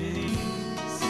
birlikteyiz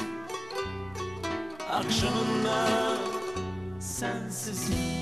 Akşamında sensizim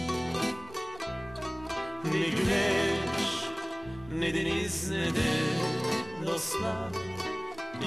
Ne güneş, ne deniz, ne de dostlar.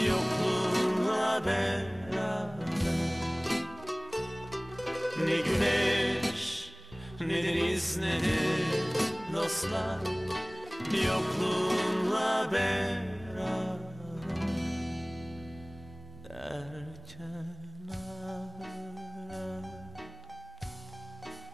Yokluğunla beraber. Ne güneş, ne deniz, ne de dostlar. Yokluğunla beraber. Ağlar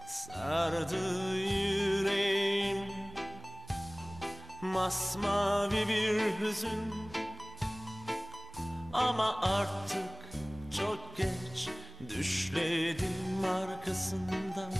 Sardı yüreğim Masmavi bir hüzün. Ama artık çok geç Düşledim arkasından.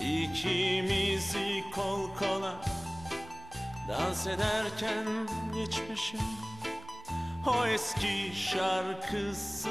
İkimizi kol kola Dans ederken geçmişim O eski şarkısında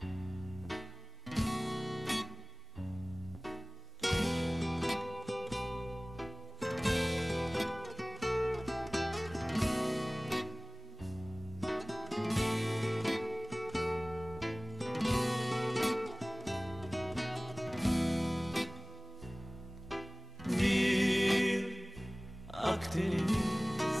Akdeniz.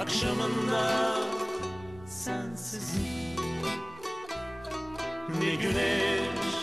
Akşamında sensizim Ne güneş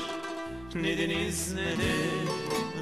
ne deniz ne de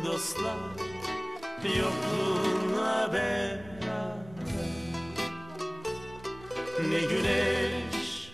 dostlar. Yokluğunla beraber Ne güneş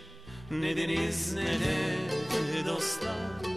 ne deniz ne de dostlar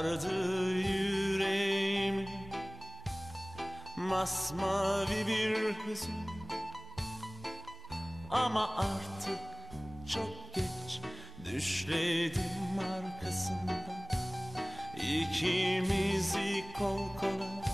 Sardı yüreğim. Masmavi bir hüzün. Ama artık çok geç Düşledim arkasından. İkimizi kol kola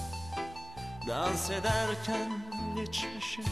Dans ederken geçmişim.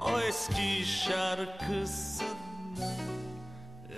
O eski şarkısında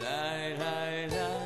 Lay lay lay